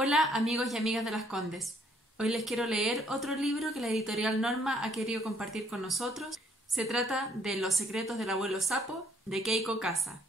Hola amigos y amigas de las Condes. Hoy les quiero leer otro libro que la editorial Norma ha querido compartir con nosotros. Se trata de Los secretos del abuelo sapo de Keiko Casa.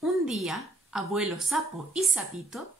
Un día, abuelo sapo y sapito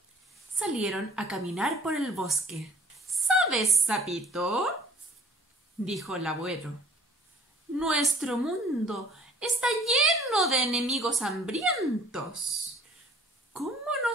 salieron a caminar por el bosque. ¿Sabes, sapito? dijo el abuelo. Nuestro mundo está lleno de enemigos hambrientos.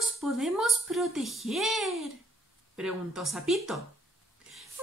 ¿Cómo nos podemos proteger? preguntó Sapito.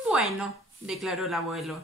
Bueno, declaró el abuelo,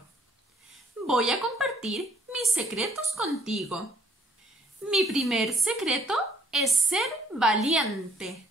voy a compartir mis secretos contigo. Mi primer secreto es ser valiente.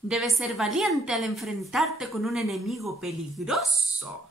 Debes ser valiente al enfrentarte con un enemigo peligroso.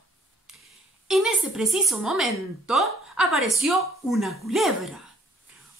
En ese preciso momento apareció una culebra.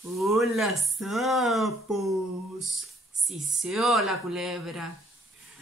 Hola, sapos, Siseó la culebra.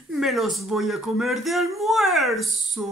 Me los voy a comer de almuerzo.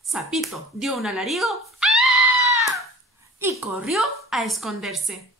Sapito dio un alarido ¡Ah! y corrió a esconderse.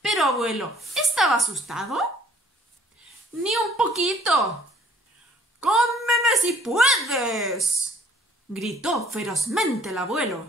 Pero abuelo, ¿estaba asustado? Ni un poquito. ¡Cómeme si puedes! gritó ferozmente el abuelo.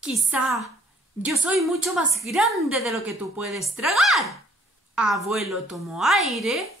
Quizá yo soy mucho más grande de lo que tú puedes tragar. Abuelo tomó aire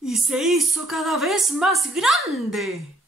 y se hizo cada vez más grande.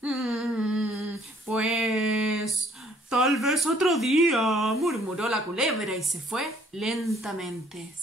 Mm, pues tal vez otro día, murmuró la culebra y se fue lentamente.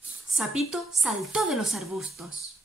Sapito saltó de los arbustos.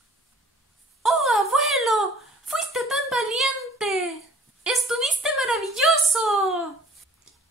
¡Oh, abuelo! ¡Fuiste tan valiente! ¡Estuviste maravilloso!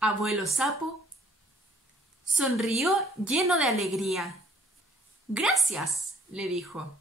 Abuelo Sapo Sonrió lleno de alegría. Gracias, le dijo.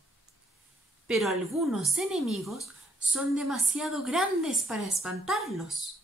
Pero algunos enemigos son demasiado grandes para espantarlos.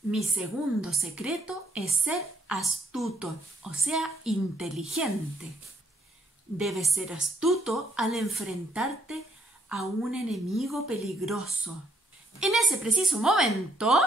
Mi segundo secreto es ser astuto, o sea, inteligente. Debes ser astuto al enfrentarte a un enemigo peligroso. En ese preciso momento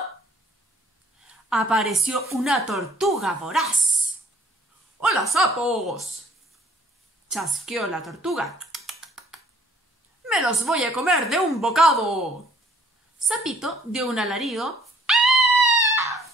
apareció una tortuga voraz. ¡Hola, sapos! chasqueó la tortuga. ¡Me los voy a comer de un bocado! Sapito dio un alarido ¡Ah!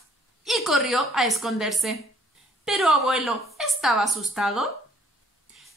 y corrió a esconderse. Pero abuelo, ¿estaba asustado?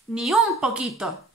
Ni un poquito.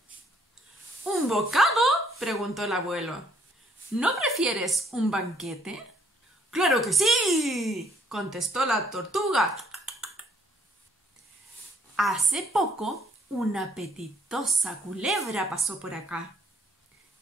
¿Un bocado? preguntó el abuelo. ¿No prefieres un banquete? Claro que sí, contestó la tortuga. Hace poco una apetitosa culebra pasó por acá.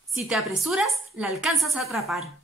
Si te apresuras, la alcanzas a atrapar.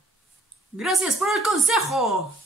Gracias por el consejo,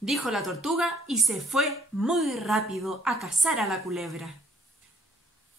dijo la tortuga y se fue muy rápido a cazar a la culebra.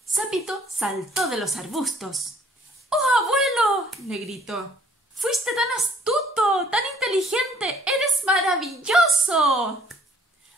Sapito saltó de los arbustos. ¡Oh, abuelo! le gritó. Fuiste tan astuto, tan inteligente, eres maravilloso.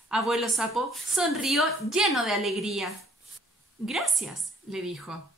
Abuelo Sapo sonrió lleno de alegría. Gracias, le dijo.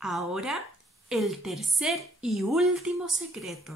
Ahora el tercer y último secreto.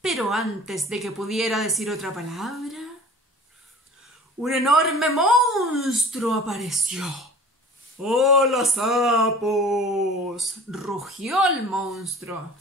Pero antes de que pudiera decir otra palabra, un enorme monstruo apareció. ¡Hola, sapos! rugió el monstruo.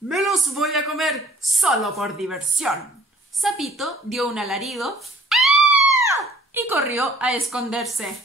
Me los voy a comer solo por diversión. Sapito dio un alarido ¡Ah! y corrió a esconderse.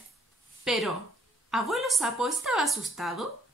Pero ¿Abuelo Sapo estaba asustado?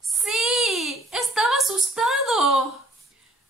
Sí, estaba asustado.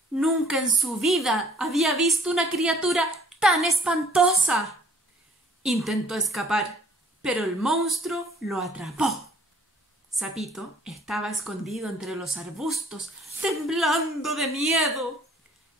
Nunca en su vida había visto una criatura tan espantosa. Intentó escapar, pero el monstruo lo atrapó. Sapito estaba escondido entre los arbustos, temblando de miedo,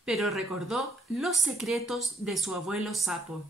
pero recordó los secretos de su abuelo Sapo.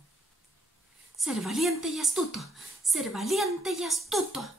Ser valiente y astuto, ser valiente y astuto.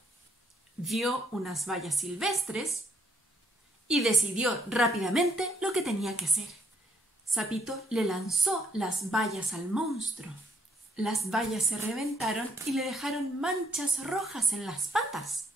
Vio unas vallas silvestres y decidió rápidamente lo que tenía que hacer. Sapito le lanzó las vallas al monstruo. Las vallas se reventaron y le dejaron manchas rojas en las patas.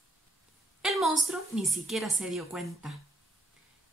El monstruo ni siquiera se dio cuenta.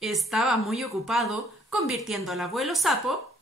Estaba muy ocupado convirtiendo al abuelo sapo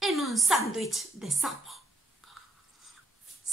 en un sándwich de sapo.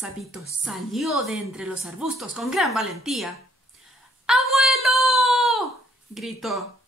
Sapito salió de entre los arbustos con gran valentía. ¡Abuelo! gritó.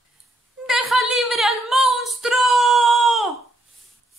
¡Deja libre al monstruo!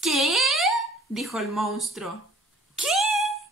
¿Qué? dijo el monstruo. ¿Qué?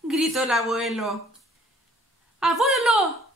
gritó el abuelo. Abuelo,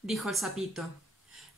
dijo el sapito.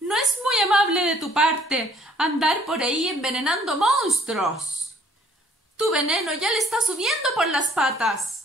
No es muy amable de tu parte andar por ahí envenenando monstruos. Tu veneno ya le está subiendo por las patas.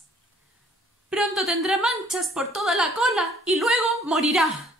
Pronto tendrá manchas por toda la cola y luego morirá.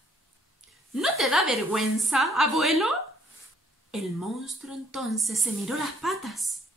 ¿No te da vergüenza, abuelo? El monstruo entonces se miró las patas.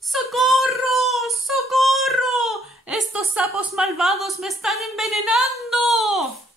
¡Socorro! ¡Socorro! Estos sapos malvados me están envenenando.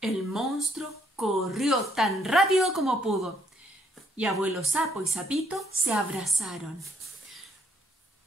El monstruo corrió tan rápido como pudo, y abuelo sapo y sapito se abrazaron.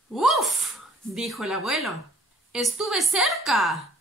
¡Uf! dijo el abuelo. Estuve cerca.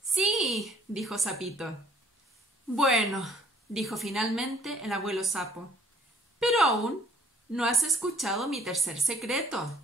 Sí, dijo Sapito. Bueno, dijo finalmente el abuelo sapo. Pero aún no has escuchado mi tercer secreto.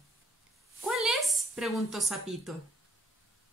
¿Cuál es? preguntó Sapito.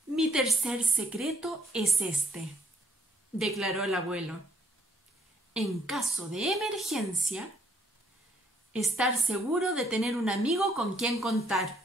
Mi tercer secreto es este, declaró el abuelo. En caso de emergencia, estar seguro de tener un amigo con quien contar.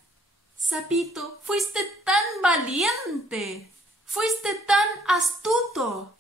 Sapito, fuiste tan valiente, fuiste tan astuto.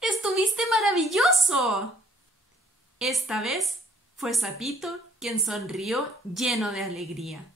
Estuviste maravilloso. Esta vez fue Sapito quien sonrió lleno de alegría.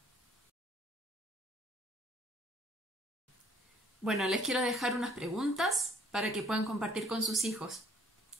Bueno, les quiero dejar unas preguntas para que puedan compartir con sus hijos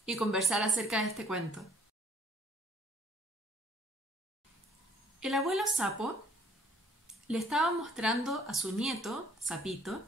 y conversar acerca de este cuento. El abuelo sapo le estaba mostrando a su nieto, Sapito,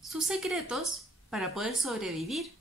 sus secretos para poder sobrevivir,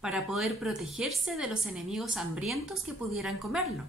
para poder protegerse de los enemigos hambrientos que pudieran comerlo.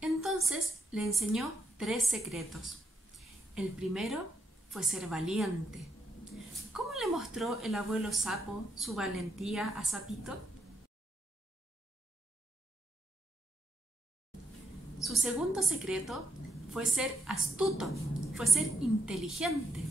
Entonces le enseñó tres secretos. El primero fue ser valiente. ¿Cómo le mostró el abuelo sapo su valentía a Sapito? Su segundo secreto fue ser astuto, fue ser inteligente.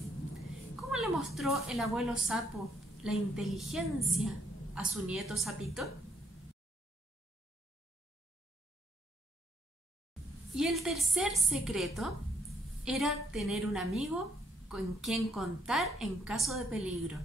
¿Cómo le mostró el abuelo sapo la inteligencia a su nieto sapito? Y el tercer secreto era tener un amigo con quien contar en caso de peligro.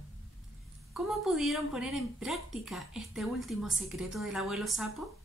¿Cómo pudieron poner en práctica este último secreto del abuelo sapo?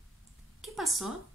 ¿Qué pasó?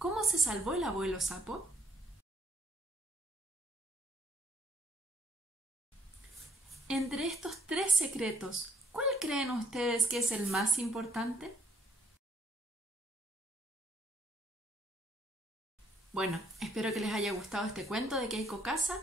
¿Cómo se salvó el abuelo sapo? Entre estos tres secretos, ¿cuál creen ustedes que es el más importante? Bueno, espero que les haya gustado este cuento de Keiko Casa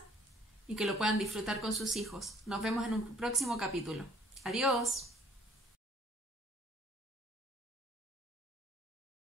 y que lo puedan disfrutar con sus hijos. Nos vemos en un próximo capítulo. Adiós.